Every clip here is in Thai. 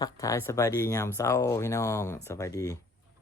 ทักทายสบายดียามเศร้าพี่น้องสบายดี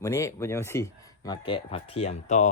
วันนี้บุญยงสิมาแกะผักเทียมต่อ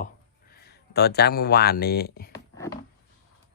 ต่อจากเมื่อวานนี้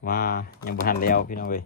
ว่ายังบุทันแล้วพี่น้องเว้ย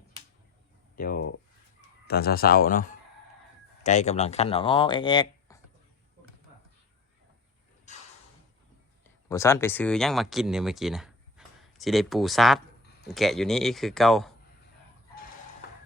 เดี๋ยวตอนเช้าๆเนาะไก่กำลังขั้นออกงอกแอกบัวซ้อนไปซื้อยังมากินเนี่ยเมื่อกี้นะสิได้ปูซัดแกะอยู่นี้อีกคือเก่า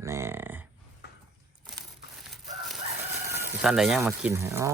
แหน่ สันได้ยังมากินอ๋อ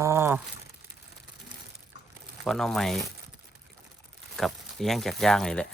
เพราะน้องใหม่กับอิหยังจากย่างเลยแหละ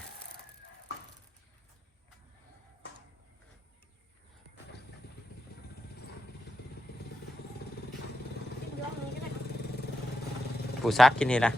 ผู้ซักกินนี่นะ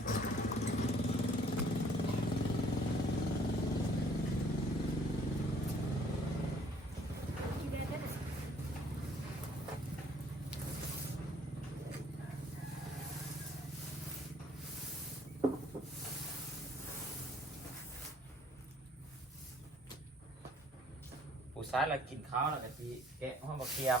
ผู้ซักเรากินข้าวแล้วก็ทีแกะห้องบะเคียม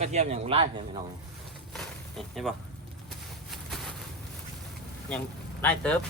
กระเทียมอย่างไล่เห็นไหมน้องนี่เห็นปะยังไล่เติบ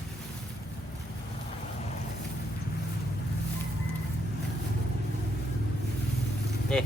นี่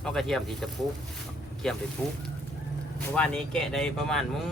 เอากระเทียมที่จะปลูกเทียมไปปลูกเพราะว่านี้แกะได้ประมาณมึง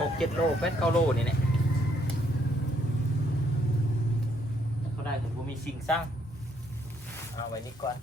หกเจ็ดโลแปดเก้าโลนี่แหละเขาได้ผมมีสิ่งสร้าง เอาไว้นี่ก่อน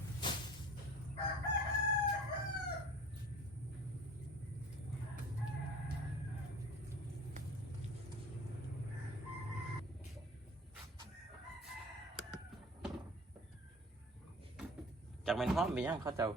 จากเป็นห้อมไปยังเขาเจ้า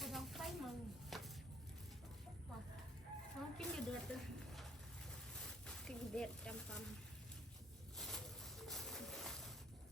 จะต้องไฟมันต้องกินอยู่เดือดเลยกินเด็ดจำปำ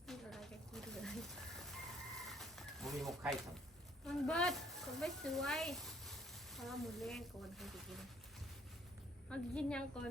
นี่อะไรจะกินเลย มันมีหมกไข่ครับมันเบิดคนไม่สวยเพราะว่าหมุนแรงก่อนคนจะกินมันกินยังก่อน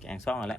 แกงซ่องอะไร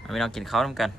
เอาไปลองกินข้าวน้ำกัน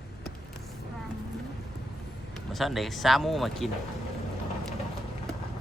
มาสั่นเด็กซามูมากิน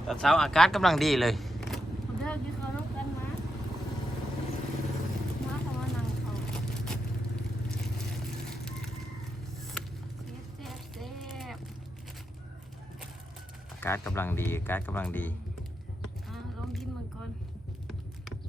ตอนเช้าอากาศกำลังดีเลย ผมเลิกกินเขาต้องกันมามาเพราะว่านังเขาเจ็บเจ็บเจ็บ อากาศกำลังดีอากาศกำลังดีอะลองกินมันก่อน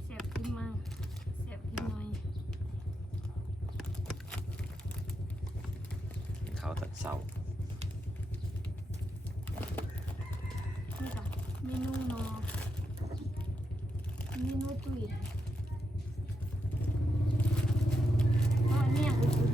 เสียบกินมาเสียบกินหน่อยกินข้าวตอนเช้านี่ค่ะเมนูนอเมนูตุ๋ยอ๋อเนี่ยอุ่น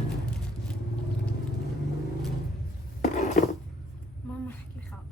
ๆมามากินข้าว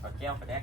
ข้าวแก้วกระแดก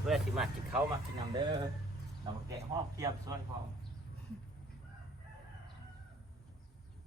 เพื่อที่มากินข้ามากินน้ำเด้อเรามาแกะห้องเทียบส่วนของ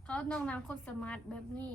เขาต้องน้ำคนสมาร์ทแบบนี้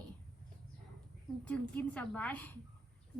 มันจึงกินสบาย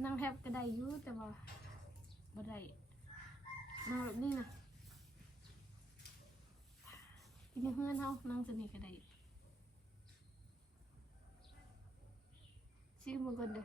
นั่งแทบก็ได้อยู่แต่ว่าบ่ได้มาแบบนี้นะกินเพื่อนเฮานั่งสนิทก็ได้ ชิมมาก่อนเด้อ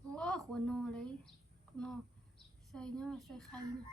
โอ้ขวานอเลยขวานอใส่เนื้อใส่ไข่เนี่ย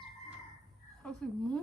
เขาถึงหมู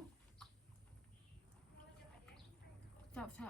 จับฉะ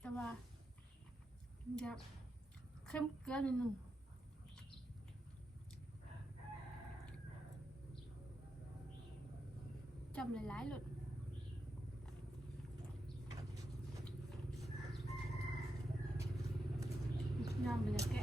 แต่ว่าจะเข้มเกลือนิดหนึ่ง จำหลายๆหลุดยอมไปเลยแกะ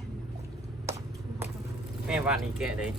แม่ว่านี่แกะเลย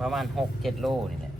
ประมาณหกเจ็ดโลนี่แหละ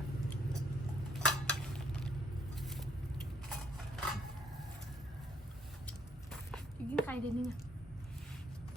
กินไข่เดี๋ยวนี้นะ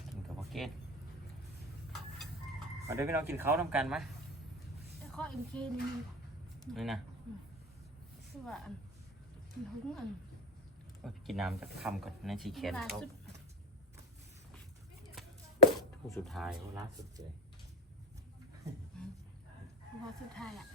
กินกับพ่อเกน มาเดี๋ยวพี่น้องกินข้าวทำกันไหมแต่ข้อเอ็มเคนี่มันนี่นะคือว่าอันมันหึงอันเอาไปกินน้ำจากคำก่อนนั่นสีแขนล่าเขาสุดผู้สุดท้ายโอ้ล่าสุดเลยพอสุดท้ายอะ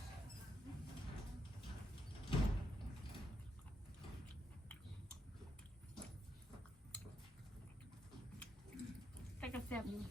แต่กระแสบอยู่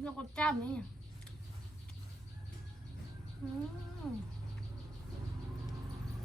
เรื่องกดจ้ามนี่อืม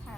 ค่ะ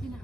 นี่นะ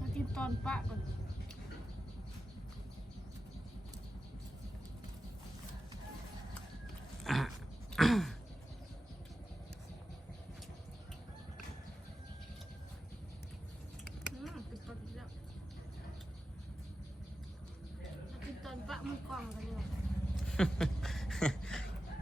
มากินต อนปะก่อนเอนอีกแล้วมากินตอนปะกล้อน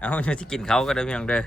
เอาเดี๋ยวที่กินเขาก็ได้เพี่น้องเด้อ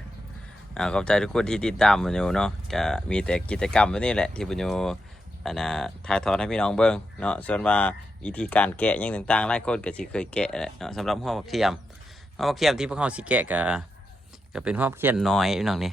ขอบใจทุกคนที่ติดตามบุญโยเนาะก็มีแต่กิจกรรมแบบนี้แหละที่บุญโย อันน่ะถ่ายทอดให้พี่น้องเบิ่งเนาะส่วนว่าวิธีการแกะยังต่างๆหลายคนก็สิเคยแกะแหละเนาะสำหรับหัวบักเทียมหัวบักเทียมที่พวกเขาสิแกะก็ก็เป็นหัวบักเทียมน้อยพี่น้องนี่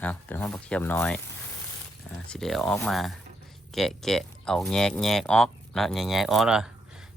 เอาเป็นหัวบักเทียมน้อยสิได้เอาออกมา แกะแกะเอาแยกแยกออกเนาะแยกแยกออกแล้ว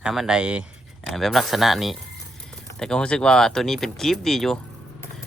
ให้มันได้แบบลักษณะนี้ แต่ก็รู้สึกว่าตัวนี้เป็นกิฟต์ดีอยู่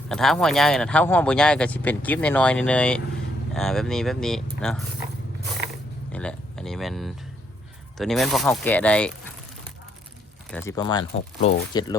แต่ถ้าหัวใหญ่นะถ้าหัวบ่ใหญ่ก็สิเป็นกิฟต์น้อยๆเนยๆอ่าแบบนี้แบบนี้เนาะ ตัวนี้เป็นตัวนี้เป็นพวกเขาแกะได้ก็สิประมาณ6โล7โล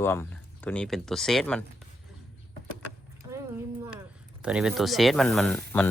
รวมๆ ตัวนี้เป็นตัวเซตมัน ตัวนี้เป็นตัวเซตมันมันมัน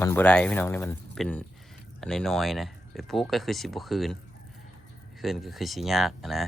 มันบ่ไดพี่น้องนี่มันเป็นอันน้อยๆนะไปปุ๊กก็คือสิบคืน คืนก็คือสิยากนะ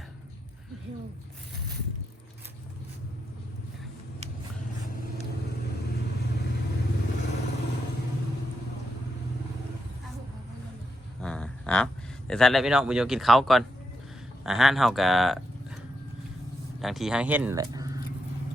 หิวเอาเอาเอาเอา อ่า เอาเดี๋ยวท่านแล้วพี่น้องบุญโยกินข้าวก่อน อาหารเฮากับดังทีห้างเห็นแหละ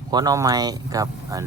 ควนเอาไม้กับอัน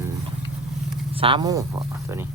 สาหมูบ่ตัวนี้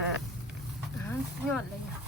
อ่ายอดเลยอะ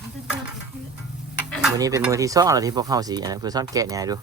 มันจะยอดอีกทีมือนี้เป็นมือที่ซ่องแล้วที่พวกเขาสิอันนั้นคือซ่อนแกะเนี่ยดู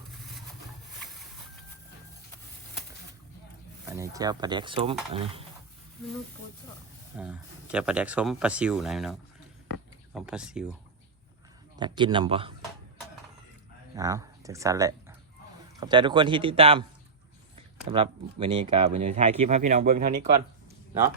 อันนี้เจ้าปลาแดกส้มอันนี้ มนุษย์ปูเจาะอ่าเจ้าปลาแดกส้มปลาซิวนะพี่น้องส้มปลาซิวอยากกินนำปะเอาจากสันแหละ ขอบใจทุกคนที่ติดตามสำหรับวันนี้กับบุญโยถ่ายคลิปให้พี่น้องเบิ้งเท่านี้ก่อนเนาะ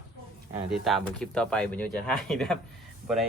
อ่าติดตามเบิ้งคลิปต่อไปบุญโยจะถ่ายแบบบได้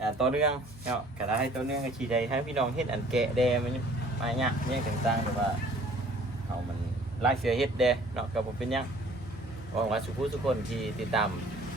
อ่าต่อเนื่องเนาะกระได้ต่อเนื่องกับชีใดให้พี่น้องเห็นอันแกะแดมันมาเนี่ยเนี่ยต่างๆแต่ว่าเอามันลายเสือเฮ็ดแดเนาะกับผมเป็นหยังหวังว่าสุภุทุกคนที่ติดตาม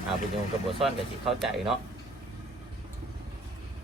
อ่าบุญโยกับบทซ่อนกับที่เข้าใจเนาะ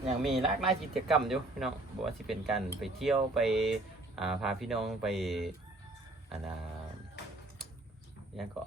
ยังมีหลากหลายกิจกรรมอยู่พี่น้องบอกว่าที่เป็นการไปเที่ยวไปอ่าพาพี่น้องไปอันน่ะยังก็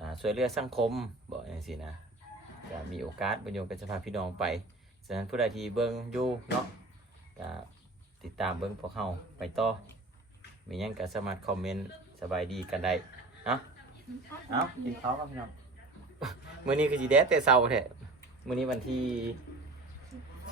อ่าช่วยเหลือสังคมบอกอย่างสินะก็มีโอกาสบุญโยมก็จะพาพี่น้องไปฉะนั้นผู้ใดที่เบิ้งอยู่เนาะก็ติดตามเบิ้งพวกเขาไปต่อมีหยังก็สามารถคอมเมนต์สบายดีกันได้เนาะเอากินข้าวกันพี่น้อง มื้อนี้คือจีแดดแต่เช้าแท้มื้อนี้วันที่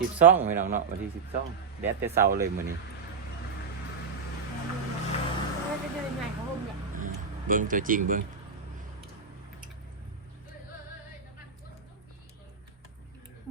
สิบสองพี่น้องเนาะวันที่สิบสองแดดแต่เช้าเลยมื้อนี้ไม่จะเป็นยังไงของผมเนี่ยเบิ้งตัวจริงเบิ้ง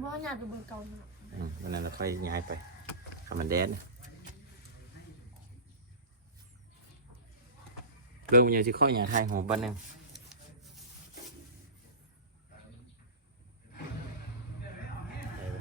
บ่อยากจะเบิ่งเก่าเนี่ยอืมวันนั้นเราค่อยย้ายไปคำมันแดนเริ่มยังที่ข้อย้ายไทยหัวบ้านหนึง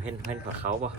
เห็นเห็นผักเขาบ่